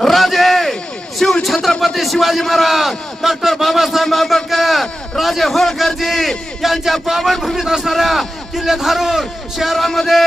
राजे! शिव छत्रपती शिवाजी महाराज डॉक्टर बाबासाहेब आंबेडकर राजे होळकरजी यांच्या पावनभूमीत असणाऱ्या किल्ले धारून शहरामध्ये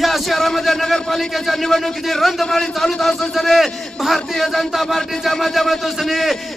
या शहरामध्ये नगरपालिकेच्या निवडणुकीची रंधमाळी चालूच असताना भारतीय जनता पार्टीच्या माध्यमातून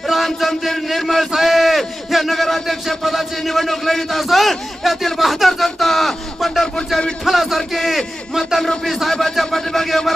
रामचंद्र निर्मळ साहेब हे नगराध्यक्ष पदाची निवडणूक लढित असून यातील बहादर जनता पंढरपूरच्या विठ्ठलासारखी मतदान रूपी साहेबांच्या पाठीमागे उभा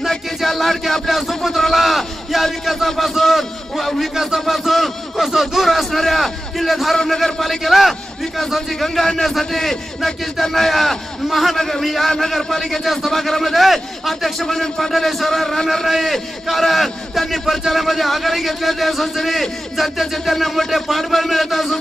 नक्कीच या लाडक्या आपल्या सुपुत्राला या विकासापासून विकासापासून कसं दूर असणाऱ्या किल्लेधारून नगरपालिकेला विकासाची गंगा आणण्यासाठी नक्कीच त्यांना या महानगर या नगरपालिकेच्या सभागृहामध्ये अध्यक्ष म्हणून पाटलेश्वर राहणार नाही. कारण त्यांनी प्रचारामध्ये आघाडी घेतल्या त्या तरी जनतेचे त्यांना मोठे पाठबळ मिळत असून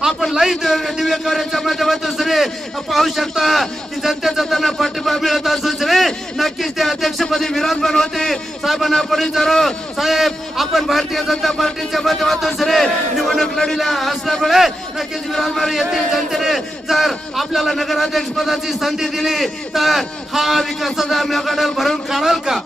आपण लाईव्ह दिव्य कार्याच्या माध्यमातून रे पाहू शकता की जनतेचा त्यांना पाठिंबा मिळत असून रे नक्कीच ते अध्यक्षपदी विराजमान होते. साहेबांना आपण विचारू. साहेब आपण भारतीय जनता पार्टीच्या माध्यमातून रे निवडणूक लढीला असल्यामुळे नक्कीच विराजमान येथील जनतेने जर आपल्याला नगराध्यक्ष पदाची संधी दिली तर हा विकासाचा मेगाडल भरून काढाल का?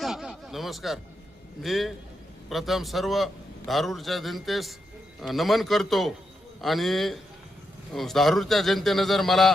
नमस्कार. मी प्रथम सर्व धारूरच्या जनतेस नमन करतो. आणि धारूरच्या जनतेनं जर मला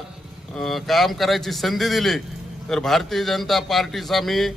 काम करायची संधी दिली तर भारतीय जनता पार्टीचा मी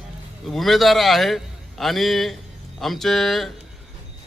उमेदवार आहे. आणि आमचे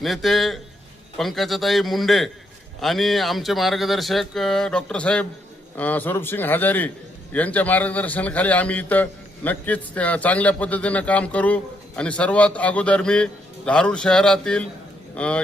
नेते पंकजाताई मुंडे आणि आमचे मार्गदर्शक डॉक्टर साहेब स्वरूपसिंग हजारी यांच्या मार्गदर्शनाखाली आम्ही इथं नक्कीच चांगल्या पद्धतीनं काम करू. आणि सर्वात अगोदर मी धारूर शहरातील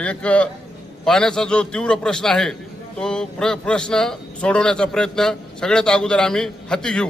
एक पाण्याचा जो तीव्र प्रश्न आहे तो प्र प्रश्न सोडवण्याचा प्रयत्न सगळ्यात अगोदर आम्ही हाती घेऊ.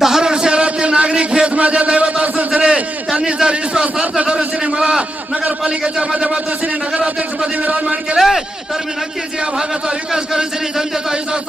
धारूर शहरातील नागरिक हेच माझ्या दैवत असून तरी त्यांनी जर विश्वासार्थ ठरवून मला नगरपालिकेच्या माध्यमातून श्री नगराध्यक्षपदी विराजमान केले तर मी नक्कीच या भागाचा विकास करून श्री जनतेचा विश्वास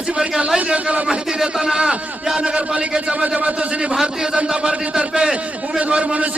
आदिवासी करेल देवकाला माहिती देताना या नगरपालिकेच्या माध्यमातून भारतीय जनता पार्टीतर्फे उमेदवार म्हणून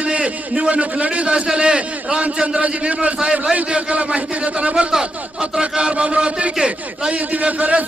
निवडणूक लढीत असलेले रामचंद्रजी निर्मळ साहेब लाईव्ह देवकाला माहिती देताना बोलतात. पत्रकार बाबुराव तिरके लाईव्ह दिवेकरच